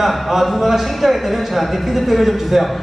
드립니다. 아, 누군가가 신기하겠다면 저한테 피드백을 좀 주세요.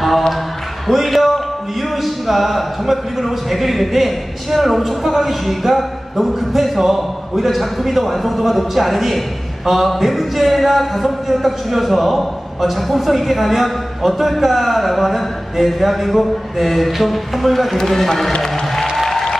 아, 오히려 유호 씨가 정말 그림을 너무 잘 그리는데 시간을 너무 촉박하게 주니까 너무 급해서 오히려 작품이 더 완성도가 높지 않으니 어, 네 문제나 다섯 문제를 딱 줄여서 어, 작품성 있게 가면 어떨까라고 하는 네, 대한민국 네, 좀 선물과 많이 나요.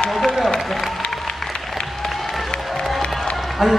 네, 어떨까요? 네. 아니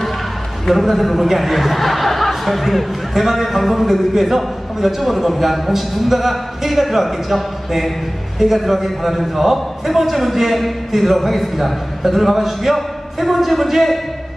여러분한테 물어본 게 아니에요. 저희 대만의 방송국 의회에서 한번 여쭤보는 겁니다. 혹시 누군가가 회의가 들어왔겠죠? 네, 회의가 들어가길 바라면서 세 번째 문제 드리도록 하겠습니다. 자, 눈을 감아주시고요. 세 번째 문제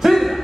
드립니다.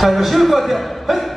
자, 이거 쉬울 것 같아요. 헤이! 헤이!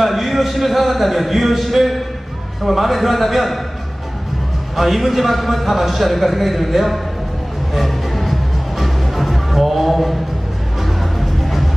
자, 유효 씨를 사랑한다면, 유효 씨를 정말 마음에 들어 한다면, 아, 이 문제만큼은 다 맞추지 않을까 생각이 드는데요. 네. 어,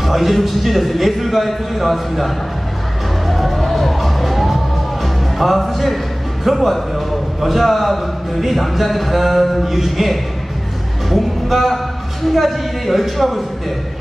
아, 이제 좀 진지해졌어요. 예술가의 표정이 나왔습니다. 아, 사실 그런 것 같아요. 여자분들이 남자한테 반하는 이유 중에 뭔가 한 가지 일에 열중하고 있을 때,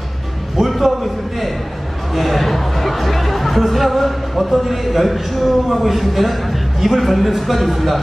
몰두하고 있을 때, 예. 그 사람은 어떤 일에 열중하고 있을 때는 입을 벌리는 습관이 있습니다.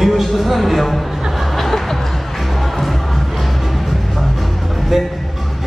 유효 씨도 사람이네요. 아, 네.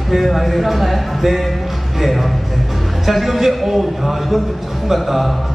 네, 아니, 네. 그런가요? 네. 네. 자, 지금 이제, 오, 야, 이건 좀 작품 같다.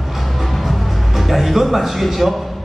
야, 이건 맞추겠죠?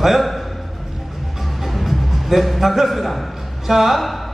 자, 과연? 네, 다 그렇습니다. 자,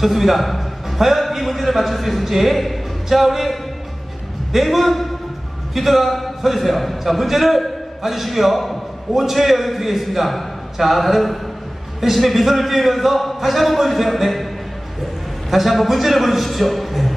좋습니다. 과연 이 문제를 맞출 수 있을지. 자, 우리 네 분 뒤돌아 서주세요. 자, 문제를 봐주시고요. 5초의 여유 드리겠습니다. 자, 다들 열심히 미소를 띄우면서 다시 한번 보여주세요. 네. 네. 다시 한번 문제를 보여주십시오. 네.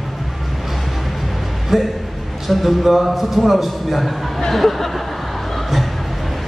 네. 전 누군가 소통을 하고 싶습니다. 네.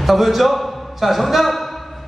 다 보였죠? 자, 정답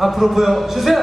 앞으로 보여주세요.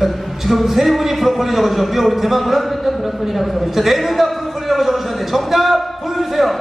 자, 지금 세 분이 브로콜리 적어주셨고요. 우리 대만 분은 또 브로콜리라고 자, 적어주세요. 네분 다 브로콜리라고 적어주셨는데 정답 보여주세요.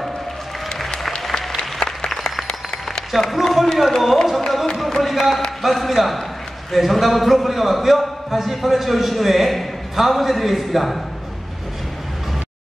자, 브로콜리라도 정답은 브로콜리가 맞습니다. 네, 정답은 브로콜리가 맞고요. 다시 판을 치워주신 후에 다음 문제 드리겠습니다.